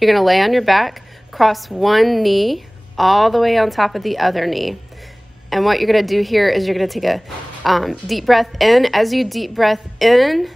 You're gonna lay on your back, cross one knee all the way on top of the other knee. And what you're gonna do here is you're gonna take a um, deep breath in. As you deep breath in,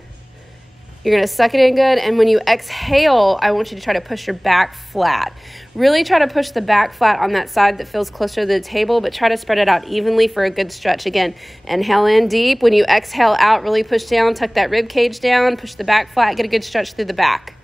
you're gonna suck it in good. And when you exhale, I want you to try to push your back flat. Really try to push the back flat on that side that feels closer to the table, but try to spread it out evenly for a good stretch. Again, inhale in deep. When you exhale out, really push down, tuck that rib cage down, push the back flat, get a good stretch through the back.